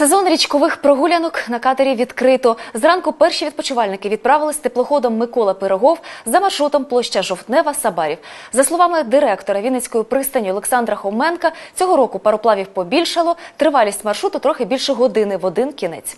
Сезон річкових прогулянок на катері відкрито. Зранку перші відпочивальники відправились теплоходом Микола Пирогов за маршрутом площа Жовтнева Сабарів. За словами директора Вінницької пристані Олександра Хоменка, цього року пароплавів побільшало. Тривалість маршруту трохи більше години в один кінець.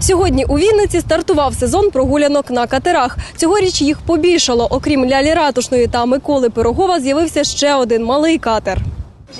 Сьогодні у Вінниці стартував сезон прогулянок на катерах. Цьогоріч їх побільшало. Окрім Лялі Ратушної та Миколи Пирогова, з'явився ще один малий катер.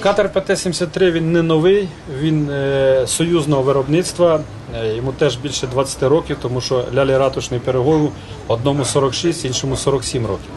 Катер ПТ-73 він не новий, він е, союзного виробництва. Е, Йому теж більше 20 років, тому що Лялі Ратушний перегову одному 46, іншому 47 років.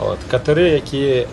От, катери, які е,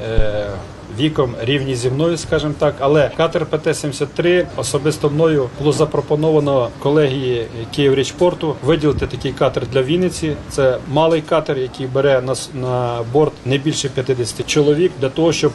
віком рівні зі мною, скажімо так. Але катер ПТ-73 особисто мною було запропоновано колегії Київрічпорту виділити такий катер для Вінниці. Це малий катер, який бере на, с- на борт не більше 50 чоловік для того, щоб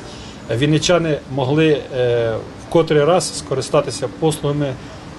вінничани могли е, в котрий раз скористатися послугами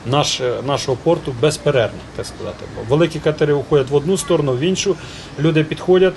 наш, нашого порту безперервно, так сказати. Бо великі катери уходять в одну сторону, в іншу. Люди підходять,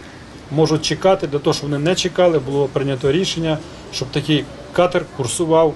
можуть чекати. Для того, щоб вони не чекали, було прийнято рішення, щоб такий катер курсував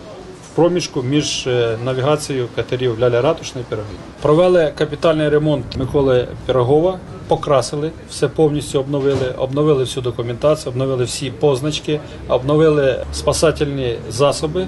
проміжку між е, навігацією катерів Ляля Ратушна і Пірогів. Провели капітальний ремонт Миколи Пірогова, покрасили, все повністю обновили, обновили всю документацію, обновили всі позначки, обновили спасательні засоби.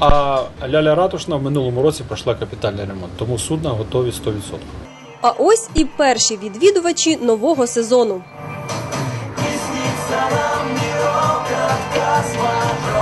А Ляля Ратушна в минулому році пройшла капітальний ремонт, тому судна готові 100%. А ось і перші відвідувачі нового сезону. Мы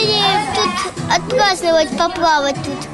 хотели тут отпраздновать, поплавать тут.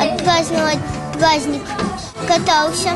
Отпраздновать праздник. Катался.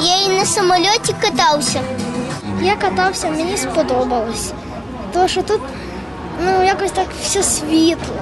Я и на самолете катался. Я катався, мені сподобалось. Тому що тут ну, якось так все світло.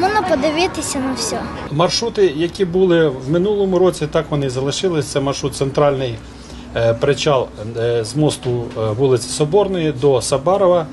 Можна подивитися на все. Маршрути, які були в минулому році, так вони і залишились. Це маршрут центральний е, причал е, з мосту е, вулиці Соборної до Сабарова.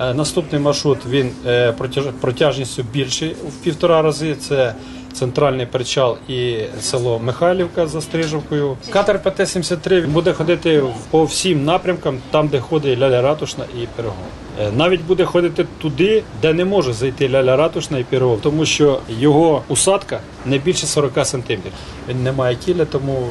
Е, Наступний маршрут він е, протяжністю більший в півтора рази. Це центральний причал і село Михайлівка за Стрижовкою. Катер ПТ-73 буде ходити по всім напрямкам, там, де ходить Ляля Ратушна і Пирогов. Е, Навіть буде ходити туди, де не може зайти Ляля Ратушна і Пірогов, тому що його усадка не більше 40 сантиметрів. Він не має кіля, тому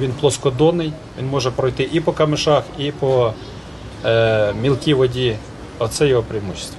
він плоскодонний. Він може пройти і по камешах, і по е, мілкій воді. Оце його преимущество.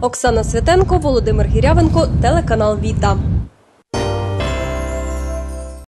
Оксана Святенко, Володимир Гірявенко, телеканал Віта.